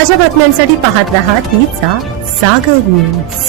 ताज्या बातम्यांसाठी पाहत रहा तिचा सागर न्यूज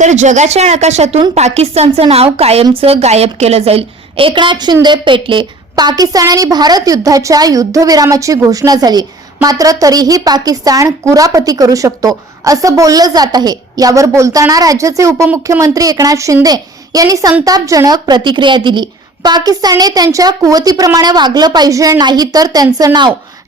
तर जगाच्या नकाशातून पाकिस्तानचं नाव कायमचं गायब केलं जाईल. एकनाथ शिंदे पेटले. पाकिस्तान आणि भारत युद्धाच्या युद्धविरामाची घोषणा झाली. मात्र तरीही पाकिस्तान कुरापती करू शकतो असं बोललं जात आहे. यावर बोलताना राज्याचे उपमुख्यमंत्री एकनाथ शिंदे यांनी संतापजनक प्रतिक्रिया दिली. पाकिस्तानने त्यांच्या कुवतीप्रमाणे वागलं पाहिजे नाही तर त्यांचं नाव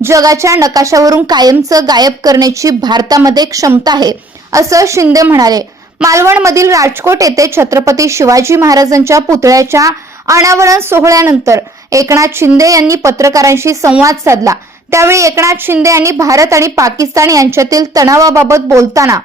जगाच्या नकाशावरून कायमचं गायब करण्याची भारतामध्ये क्षमता आहे असं शिंदे म्हणाले. मालवणमधील राजकोट येथे छत्रपती शिवाजी महाराजांच्या पुतळ्याच्या अनावरण सोहळ्यानंतर एकनाथ शिंदे यांनी पत्रकारांशी संवाद साधला. त्यावेळी एकनाथ शिंदे यांनी भारत आणि पाकिस्तान यांच्यातील तणावाबाबत बोलताना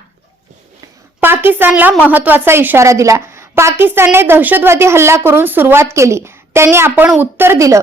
पाकिस्तानला महत्त्वाचा इशारा दिला. पाकिस्तानने दहशतवादी हल्ला करून सुरुवात केली. त्यांनी आपण उत्तर दिलं.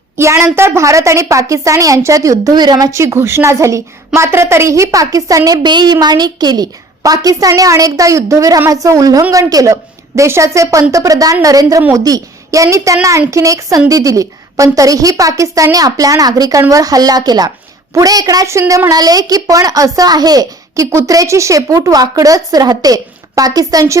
यानंतर भारत आणि पाकिस्तान यांच्यात युद्धविरामाची घोषणा झाली. मात्र तरीही पाकिस्तानने बेईमानी केली. पाकिस्तानने अनेकदा युद्धविरामाचं उल्लंघन केलं. देशाचे पंतप्रधान नरेंद्र मोदी यांनी त्यांना आणखीन एक संधी दिली. पण तरीही पाकिस्तानने आपल्या नागरिकांवर हल्ला केला. पुढे एकनाथ शिंदे म्हणाले की पण असं आहे की कुत्र्याची शेपूट वाकडच राहते. पाकिस्तानची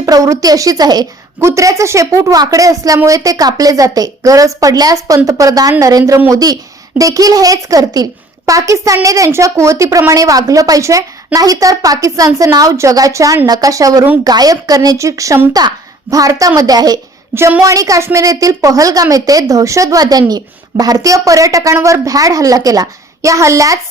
प्रवृत्ती अशीच आहे. कुत्र्याचं शेपूट वाकडे असल्यामुळे ते कापले जाते. गरज पडल्यास पंतप्रधान नरेंद्र मोदी देखील हेच करतील. पाकिस्तानने त्यांच्या कुवतीप्रमाणे वागलं पाहिजे नाहीतर पाकिस्तानचं नाव जगाच्या नकाशावरून गायब करण्याची क्षमता भारतामध्ये आहे. जम्मू आणि काश्मीर येथील पहलगाम येथे दहशतवाद्यांनी भारतीय पर्यटकांवर भ्याड हल्ला केला. या हल्ल्यात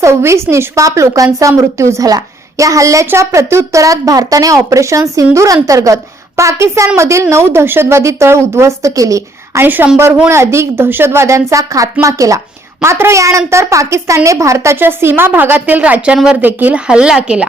सव्वीस निष्पाप लोकांचा मृत्यू झाला. या हल्ल्याच्या प्रत्युत्तरात भारताने ऑपरेशन सिंदूर अंतर्गत पाकिस्तानमधील नऊ दहशतवादी तळ उद्ध्वस्त केली आणि शंभरहून अधिक दहशतवाद्यांचा खात्मा केला. मात्र यानंतर पाकिस्तानने भारताच्या सीमा भागातील राज्यांवर देखील हल्ला केला.